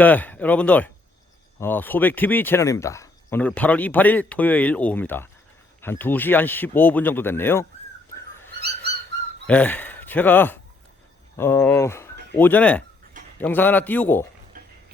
네, 여러분들 어, 소백TV 채널입니다. 오늘 8월 28일 토요일 오후입니다. 한 2시 한 15분 정도 됐네요. 예, 제가 어, 오전에 영상 하나 띄우고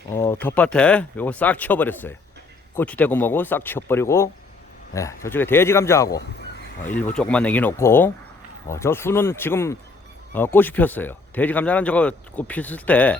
어, 텃밭에 요거 싹 치워버렸어요. 고추대고 뭐고 싹 치워버리고 예, 저쪽에 돼지 감자하고 어, 일부 조금만 내겨놓고 어, 저 수는 지금 어, 꽃이 폈어요. 돼지 감자는 저거 꽃 폈을 때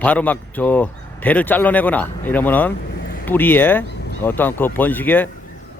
바로 막 저 대를 잘라내거나 이러면은 뿌리에 어떤 그 번식에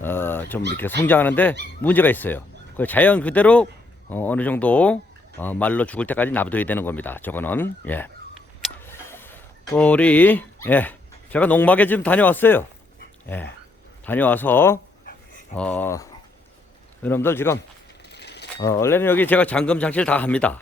어, 좀 이렇게 성장하는데 문제가 있어요. 그 자연 그대로 어, 어느 정도 어, 말로 죽을 때까지 놔둬야 되는 겁니다. 저거는 예. 또 우리 예 제가 농막에 지금 다녀왔어요. 예 다녀와서 어 여러분들 지금 어, 원래는 여기 제가 잠금 장치를 다 합니다.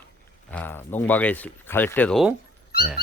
아, 농막에 갈 때도 예.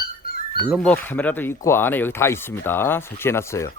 물론 뭐 카메라도 있고 안에 여기 다 있습니다. 설치해놨어요.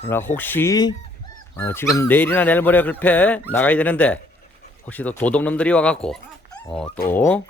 그러나 혹시 어, 지금 내일이나 내일 모레 글패 나가야 되는데 혹시 또 도둑놈들이 와갖고 어, 또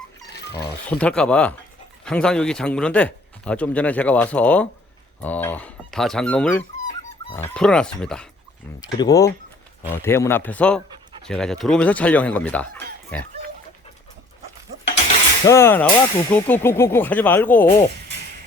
어, 손탈까봐 항상 여기 잠그는데 아, 좀 전에 제가 와서 어, 다 잠금을 아, 풀어놨습니다. 음, 그리고 어, 대문 앞에서 제가 이제 들어오면서 촬영한 겁니다. 예. 자 나와. 꾹꾹꾹꾹꾹 하지 말고.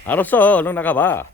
알았어 얼른 나가봐.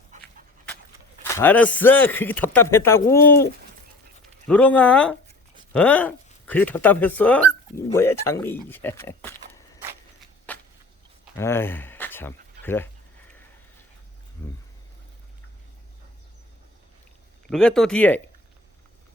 알았어 그게 답답했다고? 누렁아 어? 그게 답답했어? 이 뭐야 장미. 아이 참 그래. 음. 누가 또 뒤에?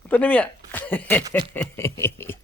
어떤 놈이야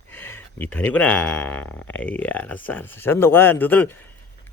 미탄이구나. 아이, 알았어, 알았어. 저 너가 너들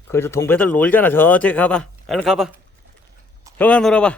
거기서 동배들 놀잖아. 저쪽에 가봐. 얼른 가봐. 형아 놀아봐.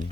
음.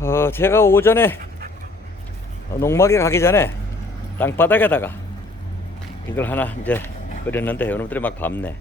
어, 제가 오전에 농막에 가기 전에 땅바닥에다가 이걸 하나 이제 끓였는데 여러분들이 막 밟네.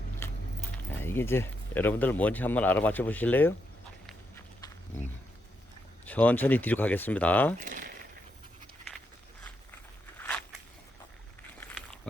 아, 이게 이제 여러분들 뭔지 한번 알아맞혀 보실래요? 음, 천천히 뒤로 가겠습니다.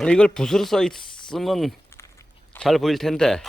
이걸 붓으로 써 있으면 잘 보일 텐데,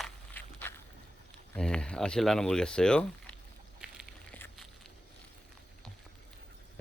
예, 아실라나 모르겠어요.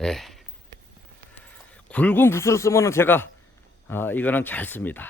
예. 굵은 붓으로 쓰면은 제가 아, 이거는 잘 씁니다.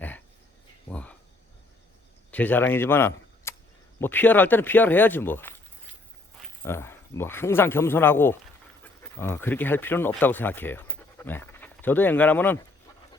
예. 뭐. 제 자랑이지만 뭐 PR 할 때는 PR 해야지 뭐. 어, 뭐 항상 겸손하고 어, 그렇게 할 필요는 없다고 생각해요. 네. 저도 엔간하면은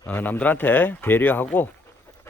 어, 남들한테 배려하고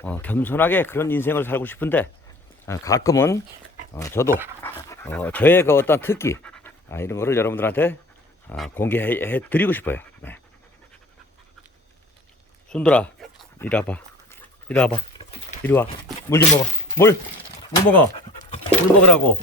어, 겸손하게 그런 인생을 살고 싶은데 어, 가끔은 어, 저도 어, 저의 그 어떤 특기 아, 이런 거를 여러분들한테 아, 공개해 해 드리고 싶어요. 네. 순들아 이리 와봐 이리 와봐 이리 와 물 좀 먹어 물 물 먹어 물 먹으라고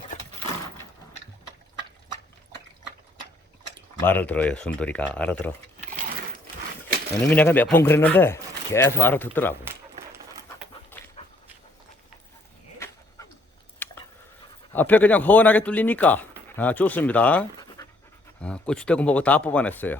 말을 들어요 순돌이가. 알아들어. 이놈이 내가 몇 번 그랬는데 계속 알아듣더라고. 앞에 그냥 허원하게 뚫리니까. 아 좋습니다. 아, 고추대고 뭐고 다 뽑아냈어요.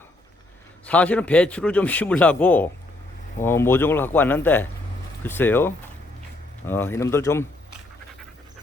사실은 배추를 좀 심으려고 어, 모종을 갖고 왔는데 글쎄요. 어, 이놈들 좀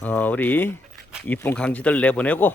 어, 우리 이쁜 강지들 내보내고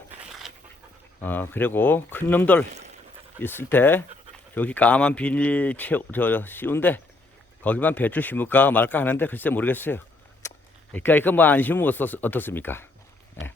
어, 그리고 큰 놈들 있을 때 여기 까만 비닐 채우 저 씌운데 거기만 배추 심을까 말까 하는데 글쎄 모르겠어요. 그러니까 이거 뭐안 심으면 어떻, 어떻습니까? 예.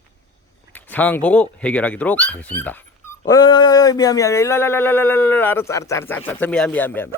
상황 보고 해결하도록 하겠습니다. 어이 미안 미안 일랄랄랄랄랄랄 알았어 알았어 알았어 미안 미안 미안.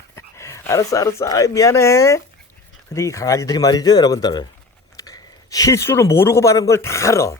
알았어 알았어 아이, 미안해. 근데 이 강아지들이 말이죠 여러분들 실수를 모르고 바른 걸 다 알아.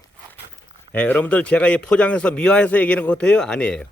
예, 여러분들 제가 이 포장해서 미화해서 얘기하는 것 같아요? 아니에요.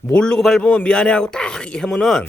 모르고 밟으면 미안해하고 딱 하면은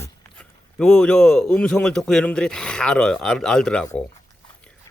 요, 저 음성을 듣고 여러분들이 다 알아요. 알, 알더라고.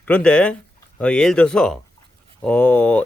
그런데 어, 예를 들어서 어,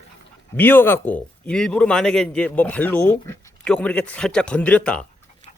미워갖고 일부러 만약에 이제 뭐 발로 조금 이렇게 살짝 건드렸다.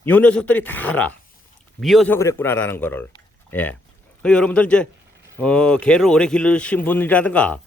요 녀석들이 다 알아. 미워서 그랬구나라는 거를. 예. 그 여러분들 이제 어, 개를 오래 기르신 분이라든가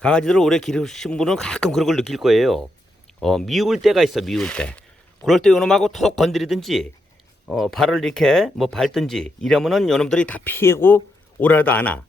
강아지들을 오래 기르신 분은 가끔 그런 걸 느낄 거예요. 어, 미울 때가 있어, 미울 때. 그럴 때 요놈하고 톡 건드리든지 어, 발을 이렇게 뭐 밟든지 이러면은 요놈들이 다 피하고 오라도 안 와.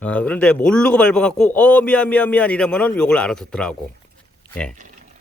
어, 그런데 모르고 밟아갖고 어 미안 미안 미안 이러면은 요걸 알아듣더라고. 예.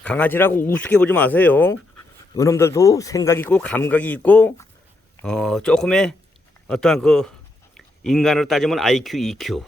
강아지라고 우습게 보지 마세요. 요놈들도 생각 있고 감각이 있고 어 조금의 어떠한 그 인간으로 따지면 IQ, EQ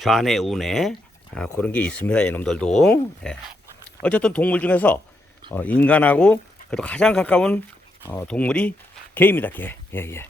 좌뇌 우뇌 아, 그런 게 있습니다. 이놈들도. 예. 어쨌든 동물 중에서 어, 인간하고 그래도 가장 가까운 어, 동물이 개입니다. 개. 예, 예.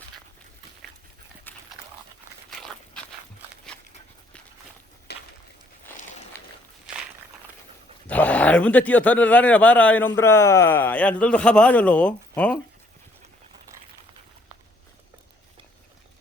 넓은데 뛰어 들어다니라 봐라 이놈들아 야 너들도 가봐 절로 어?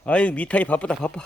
아이 미타이 바쁘다 바빠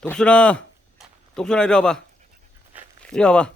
똑순아 똑순아 이리 와봐 이리 와봐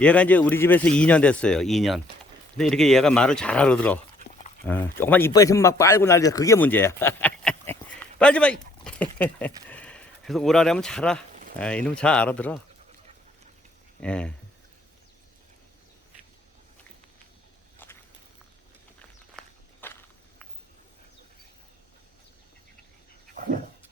얘가 이제 우리 집에서 2년 됐어요 2년 근데 이렇게 얘가 말을 잘 알아들어 어, 조금만 이뻐했으면 막 빨고 난리야. 그게 문제야. 빨지 마. 그래서 오라려면 자라. 아, 이놈 잘 알아들어. 예.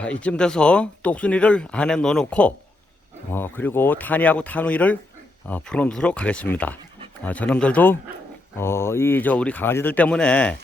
자, 이쯤 돼서 똑순이를 안에 넣어놓고, 어, 그리고 타니하고 타누이를 어, 풀어놓도록 하겠습니다. 아, 저놈들도, 어, 이, 저, 우리 강아지들 때문에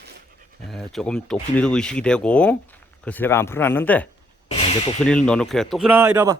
에, 조금 똑순이도 의식이 되고, 그래서 제가 안 풀어놨는데, 어, 이제 똑순이를 넣어놓게. 똑순아, 이리 와봐.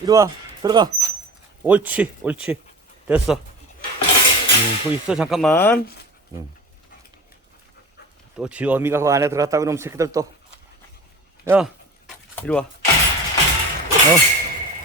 이리 와. 들어가. 옳지, 옳지. 됐어. 음, 또 있어, 잠깐만. 음. 또 지어미가 그 안에 들어갔다 그러면 새끼들 또. 야, 이리 와. 어,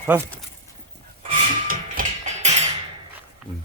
가. 음.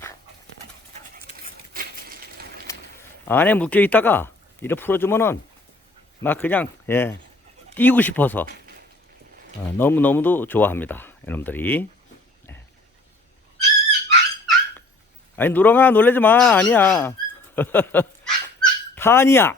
안에 묶여 있다가 이래 풀어주면은 막 그냥 예 뛰고 싶어서 어, 너무 너무도 좋아합니다 이놈들이. 예. 아니 누렁아 놀래지 마 아니야. 타니야.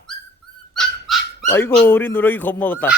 아이고 우리 누렁이 겁먹었다.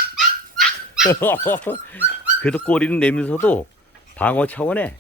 그래도 꼬리는 내면서도 방어 차원에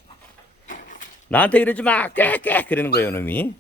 나한테 이러지 마, 꽥꽥 그러는 거예요, 놈이.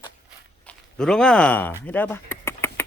누렁아, 이리 와봐.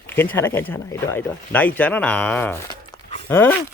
괜찮아, 괜찮아. 이리 와, 이리 와. 나 있잖아, 나. 어?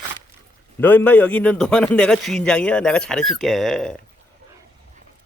너 임마 여기 있는 동안은 내가 주인장이야. 내가 잘해줄게.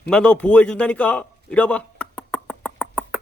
임마 너 보호해준다니까. 이리 와봐.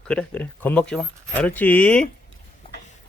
그래, 그래. 겁먹지 마. 알았지?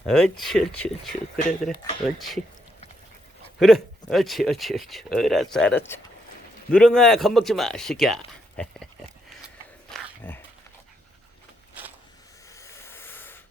옳지, 옳지, 옳지. 그래, 그래. 옳지. 그래, 옳지, 옳지, 옳지. 알았어, 알았어. 누렁아, 겁먹지 마, 새끼야.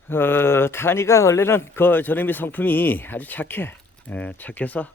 어, 타니가 원래는 그 저놈이 성품이 아주 착해. 예, 착해서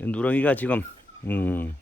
누렁이가 지금 음,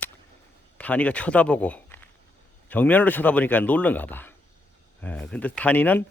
타니가 쳐다보고 정면으로 쳐다보니까 놀란가 봐. 예, 근데 타니는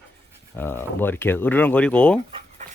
어, 뭐 이렇게 으르렁거리고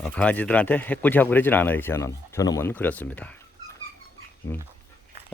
어, 강아지들한테 해코지하고 그러진 않아요. 저는 저놈은 그렇습니다. 음.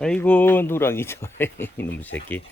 아이고 누렁이 저 이놈 새끼.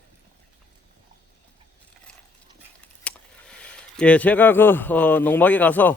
예, 제가 그 어, 농막에 가서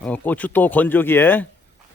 어, 고추 또 건조기에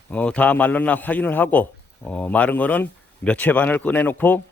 어, 다 말랐나 확인을 하고 어, 마른 거는 몇 채 반을 꺼내놓고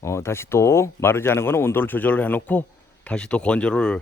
어, 다시 또 마르지 않은 거는 온도를 조절을 해놓고 다시 또 건조를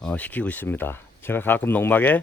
어, 시키고 있습니다. 제가 가끔 농막에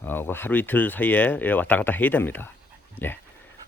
어, 그 하루 이틀 사이에 예, 왔다 갔다 해야 됩니다. 예.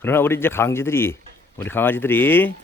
그러나 우리 이제 강지들이 우리 강아지들이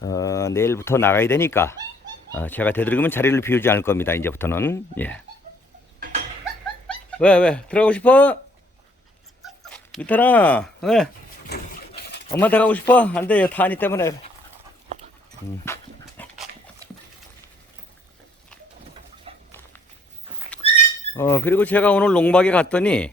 어, 내일부터 나가야 되니까 어, 제가 되도록이면 자리를 비우지 않을 겁니다. 이제부터는 예. 왜 왜 들어가고 싶어? 밑에나 왜? 엄마한테 가고 싶어? 안 돼, 타니 때문에. 음. 어, 그리고 제가 오늘 농막에 갔더니,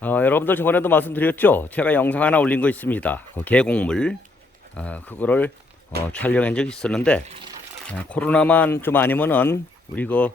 어, 여러분들 저번에도 말씀드렸죠? 제가 영상 하나 올린 거 있습니다. 그 계곡물. 어, 그거를 어, 촬영한 적이 있었는데, 어, 코로나만 좀 아니면은, 우리 그,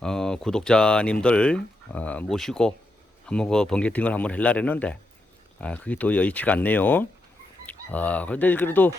어, 구독자님들 어, 모시고 한번 그 번개팅을 한번 하려 했는데, 아, 그게 또 여의치가 않네요. 아, 근데 그래도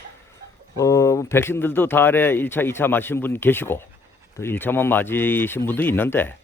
어, 백신들도 달에 1차, 2차 맞으신 분 계시고 또 1차만 맞으신 분도 있는데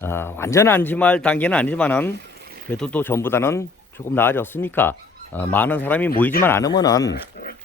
아, 완전 안심할 단계는 아니지만은 그래도 또 전보다는 조금 나아졌으니까 어, 많은 사람이 모이지만 않으면은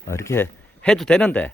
어, 이렇게 해도 되는데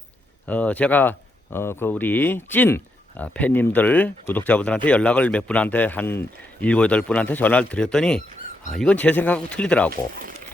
어, 제가 어, 그 우리 찐 아, 팬님들 구독자분들한테 연락을 몇 분한테 한 일곱 여덟 분한테 전화를 드렸더니 아, 이건 제 생각하고 틀리더라고.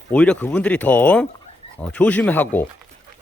오히려 그분들이 더 어, 조심하고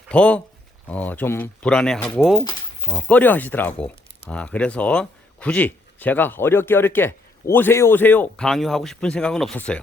더 어, 좀 불안해하고 어, 꺼려 하시더라고. 아, 그래서 굳이 제가 어렵게 어렵게 오세요 오세요 강요하고 싶은 생각은 없었어요.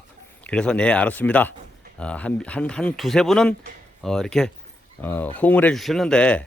그래서 네 알았습니다. 아, 한, 한, 한 두세 분은 어, 이렇게 어, 호응을 해 주셨는데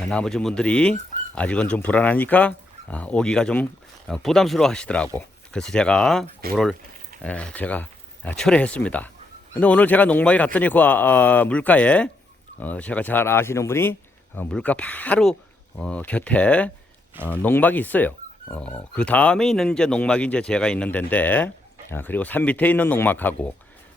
아, 나머지 분들이 아직은 좀 불안하니까 아, 오기가 좀 어, 부담스러워 하시더라고. 그래서 제가 그거를 에, 제가 아, 철회했습니다. 근데 오늘 제가 농막에 갔더니 그 아, 아, 물가에 어, 제가 잘 아시는 분이 어, 물가 바로 어, 곁에 어, 농막이 있어요. 어, 그 다음에 있는 이제 농막이 이제 제가 있는 데인데 아, 그리고 산 밑에 있는 농막하고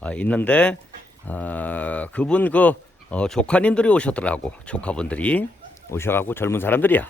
아, 있는데 아, 그분 그 어, 조카님들이 오셨더라고 조카분들이 오셔갖고 젊은 사람들이야.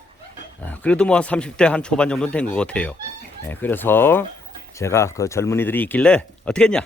아, 그래도 뭐 30대 한 초반 정도는 된 것 같아요. 예, 그래서 제가 그 젊은이들이 있길래 어떻게 했냐?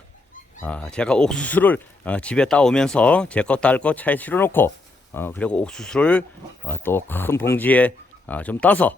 아, 제가 옥수수를 어, 집에 따오면서 제거딸거 차에 실어놓고 어, 그리고 옥수수를 어, 또 큰 봉지에 어, 좀 따서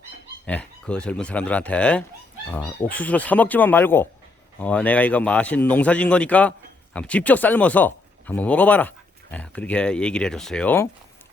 예, 그 젊은 사람들한테 어, 옥수수를 사 먹지만 말고 어, 내가 이거 맛있는 농사진 거니까 한번 직접 삶아서 한번 먹어봐라. 예, 그렇게 얘기를 해줬어요.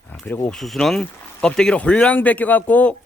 아, 그리고 옥수수는 껍데기를 홀랑 벗겨갖고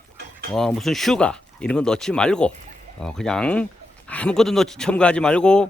어, 무슨 슈가 이런 거 넣지 말고 어, 그냥 아무것도 넣지 첨가하지 말고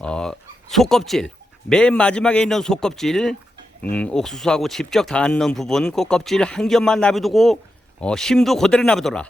어, 속껍질 맨 마지막에 있는 속껍질 음, 옥수수하고 직접 닿는 부분 그 껍질 한 겹만 놔두고 어, 심도 그대로 놔두더라.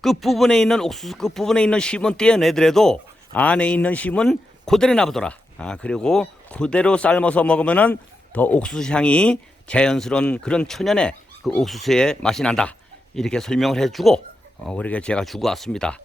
끝 부분에 있는 옥수수 끝 부분에 있는 심은 떼어내더라도 안에 있는 심은 그대로 놔두더라. 아 그리고 그대로 삶아서 먹으면은 더 옥수수 향이 자연스러운 그런 천연의 그 옥수수의 맛이 난다. 이렇게 설명을 해주고 어, 그렇게 제가 주고 왔습니다.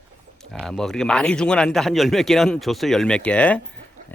아, 뭐 그렇게 많이 준 건 아닌데 한 열 몇 개는 줬어요. 열 몇 개.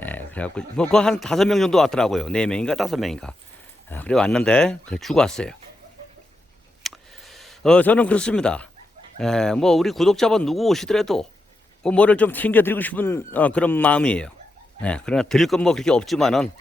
예, 그래갖고 뭐 그 한 다섯 명 정도 왔더라고요. 네 명인가 다섯 명인가. 아, 그래 왔는데 그래 주고 왔어요. 어, 저는 그렇습니다. 예, 뭐 우리 구독자분 누구 오시더라도 그 뭐를 좀 챙겨드리고 싶은 어, 그런 마음이에요. 예, 그러나 드릴 건 뭐 그렇게 없지만은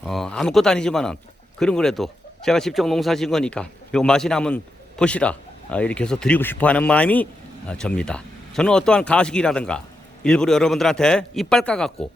어, 아무것도 아니지만은 그런 거라도 제가 직접 농사진 거니까 요 맛이나 한번 보시라 아, 이렇게 해서 드리고 싶어하는 마음이 아, 접니다. 저는 어떠한 가식이라든가 일부러 여러분들한테 이빨 까갖고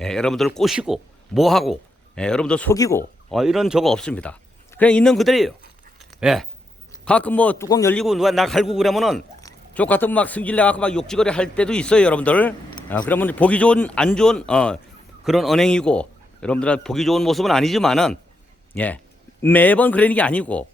예, 여러분들을 꼬시고 뭐하고 예, 여러분들 속이고 어, 이런 저거 없습니다. 그냥 있는 그대로예요. 예. 가끔 뭐 뚜껑 열리고 누가 나 갈고 그러면은 족 같은 막 승질 내 갖고 막 욕지거리 할 때도 있어요, 여러분들. 아, 그러면 보기 좋은 안 좋은 어, 그런 언행이고 여러분들은 보기 좋은 모습은 아니지만은 예 매번 그러는 게 아니고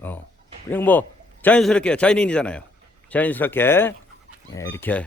어 그냥 뭐 자연스럽게 자연인이잖아요. 자연스럽게 예, 이렇게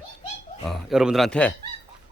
어, 여러분들한테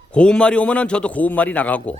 고운 말이 오면은 저도 고운 말이 나가고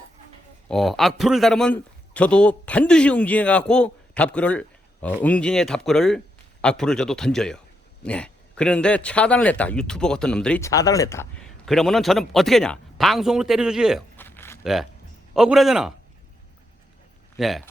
어, 악플을 달으면 저도 반드시 응징해 갖고 답글을 어, 응징의 답글을 악플을 저도 던져요. 네. 그런데 차단을 했다. 유튜버 같은 놈들이 차단을 했다. 그러면은 저는 어떻게 하냐? 방송으로 때려줘줘요. 예. 억울하잖아. 예.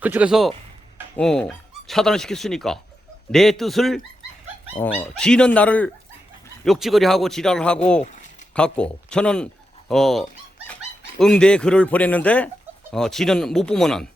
그쪽에서 어, 차단을 시켰으니까 내 뜻을 어, 지는 나를 욕지거리 하고 지랄을 하고 갖고 저는 어, 응대의 글을 보냈는데 어, 지는 못 보면은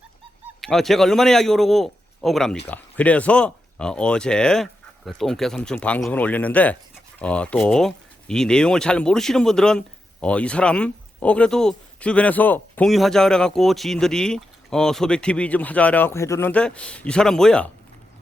아, 제가 얼마나 약이 오르고 억울합니까? 그래서 어, 제그 똥개 삼촌 방송을 올렸는데 어, 또 이 내용을 잘 모르시는 분들은 어, 이 사람 어, 그래도 주변에서 공유하자 그래갖고 지인들이 어, 소백 TV 좀 하자 그래갖고 해줬는데 이 사람 뭐야?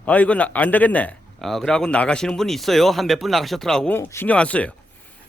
아 이건 나- 안 되겠네. 아 그래갖고 나가시는 분이 있어요. 한 몇 분 나가셨더라고. 신경 안 써요.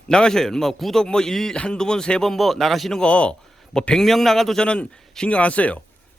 나가셔요. 뭐 구독 뭐 일 한두 번 세 번 뭐 나가시는 거뭐 100명 나가도 저는 신경 안 써요.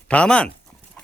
다만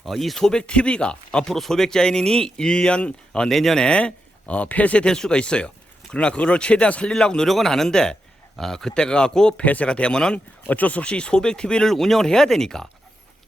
어, 이 소백 TV가 앞으로 소백 자연인이 1년 어, 내년에 어, 폐쇄될 수가 있어요. 그러나 그거를 최대한 살리려고 노력은 하는데 아, 그때가 갖고 폐쇄가 되면은 어쩔 수 없이 소백 TV를 운영을 해야 되니까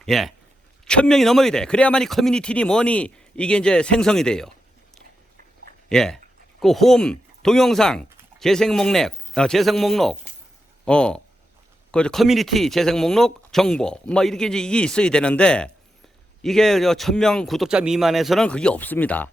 예. 천 명이 넘어야 돼. 그래야만이 커뮤니티니 뭐니 이게 이제 생성이 돼요. 예. 그 홈, 동영상, 재생 목록, 어, 재생 목록, 어, 그 커뮤니티 재생 목록, 정보, 뭐 이렇게 이제 이게 있어야 되는데 이게 저 1000명 구독자 미만에서는 그게 없습니다.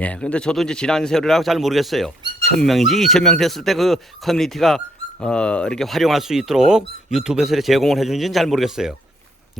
예. 그런데 저도 이제 지난 세월이라고 잘 모르겠어요. 1000명인지 2000명 됐을 때 그 커뮤니티가 어, 이렇게 활용할 수 있도록 유튜브에서 제공을 해주는지는 잘 모르겠어요.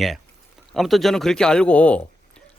예. 아무튼 저는 그렇게 알고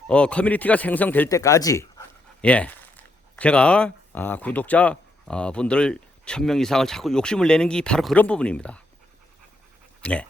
어, 커뮤니티가 생성될 때까지 예. 제가 아, 구독자 어, 분들 1000명 이상을 자꾸 욕심을 내는 게 바로 그런 부분입니다. 네.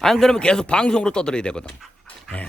안 그러면 계속 방송으로 떠들어야 되거든. 네.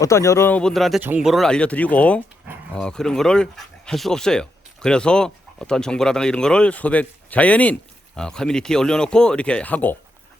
어떤 여러분들한테 정보를 알려드리고 어, 그런 거를 할 수가 없어요. 그래서 어떤 정보라든가 이런 거를 소백 자연인 어, 커뮤니티에 올려놓고 이렇게 하고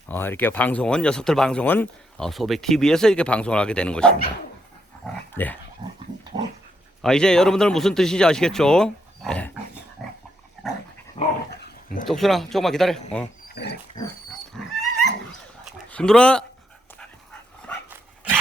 어, 이렇게 방송은 녀석들 방송은 어, 소백 TV에서 이렇게 방송을 하게 되는 것입니다. 네. 아 이제 여러분들 무슨 뜻인지 아시겠죠? 네. 음, 똑순아 조금만 기다려. 어. 순돌아.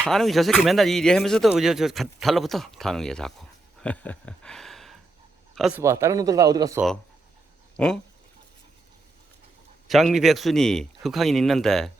타능이 저 새끼 맨날 이리 하면서도 이제 저 가- 달라붙어 타능이 자꾸. 가서 봐. 다른 놈들 다 어디 갔어? 어? 장미 백순이 흑황인 있는데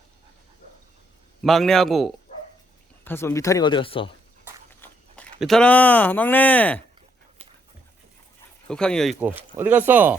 막내하고 가서 미탄이가 어디 갔어? 미탄아 막내 흑황이 여기 있고 어디 갔어?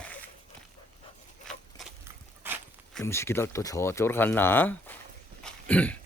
음식이들 또 저쪽으로 갔나?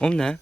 없네.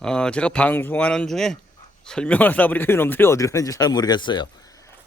어, 제가 방송하는 중에 설명을 하다 보니까 이놈들이 어디 가는지 잘 모르겠어요.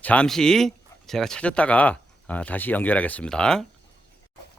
잠시 제가 찾았다가 아, 다시 연결하겠습니다.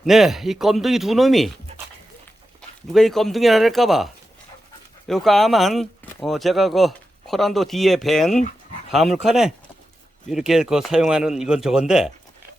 네, 이 껌둥이 두 놈이 누가 이 껌둥이라 할까봐 요 까만 어, 제가 그 코란도 뒤에 밴 화물칸에 이렇게 그 사용하는 이건 저건데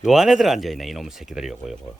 요 안에 들어 앉아 있네 이놈의 새끼들이 요거 요거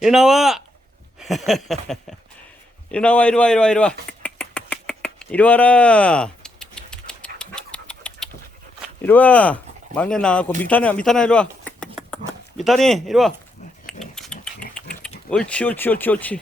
이리 나와 이리 나와 이리 와 이리 와 이리 와. 이리 와라. 이리 와. 막내 나왔고 미타네 미타나 이리 와. 미타니 이리 와. 옳지 옳지 옳지 옳지.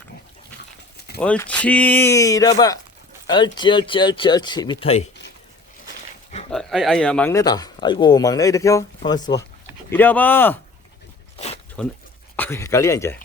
옳지 이리 와봐. 옳지 옳지 옳지 옳지. 미타이. 아, 아니 아니야 막내다. 아이고 막내 이렇게 와. 가만 있어 봐. 이리 와봐. 전 아, 헷갈려 이제.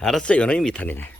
알았어 연놈이 미탄이네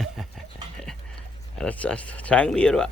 알았어 알았어 장미 와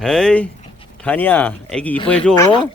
에이 탄이야 애기 이뻐해줘 어?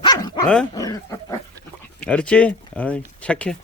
알았지? 어이 착해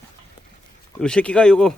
요 새끼가 요거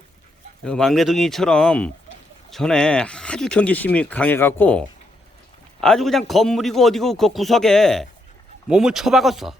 요 막내둥이처럼 전에 아주 경계심이 강해갖고 아주 그냥 건물이고 어디고 그 구석에 몸을 쳐박았어.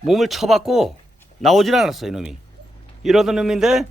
몸을 쳐박고 나오질 않았어 이놈이. 이러던 놈인데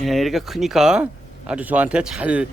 예, 이렇게 크니까 아주 저한테 잘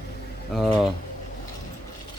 어,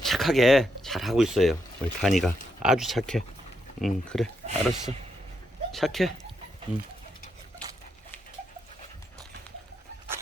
착하게 잘 하고 있어요. 우리 다니가 아주 착해. 응 그래 알았어. 착해. 응.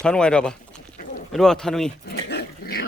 타농아 이리 와봐. 이리 와 타농이.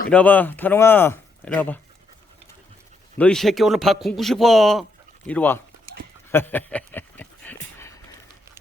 이리 와봐 타농아 이리 와봐. 너 이 새끼 오늘 밥 굶고 싶어. 이리 와.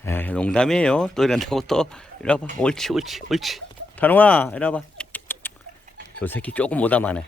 에이, 농담이에요. 또 이런다고 또 이리 와봐. 옳지, 옳지, 옳지. 단웅아, 이리 와봐. 저 새끼 조금 오다마네.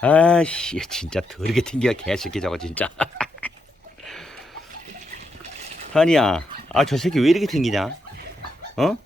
아씨, 진짜 더럽게 튕겨 개새끼 저거 진짜. 아니야. 아, 저 새끼 왜 이렇게 튕기냐? 어?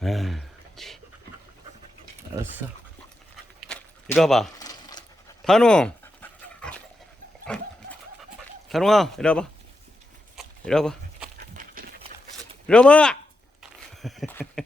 아, 치. 알았어. 이리 와봐. 단웅. 단웅아, 이리 와봐. 이리 와봐. 이리 와봐!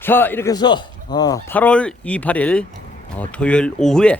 자, 이렇게 해서 어, 8월 28일 어, 토요일 오후에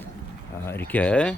어, 이렇게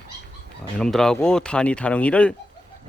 어, 이놈들하고 탄이 단웅이를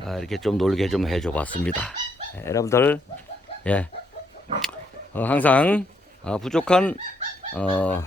어, 이렇게 좀 놀게 좀 해줘 봤습니다. 예, 여러분들, 예, 어, 항상 어, 부족한 어,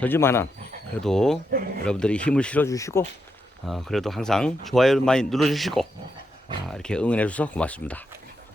저지만한 그래도 여러분들이 힘을 실어주시고 어, 그래도 항상 좋아요 많이 눌러주시고 아, 이렇게 응원해 주셔서 고맙습니다.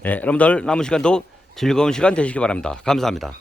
예, 여러분들 남은 시간도 즐거운 시간 되시기 바랍니다. 감사합니다.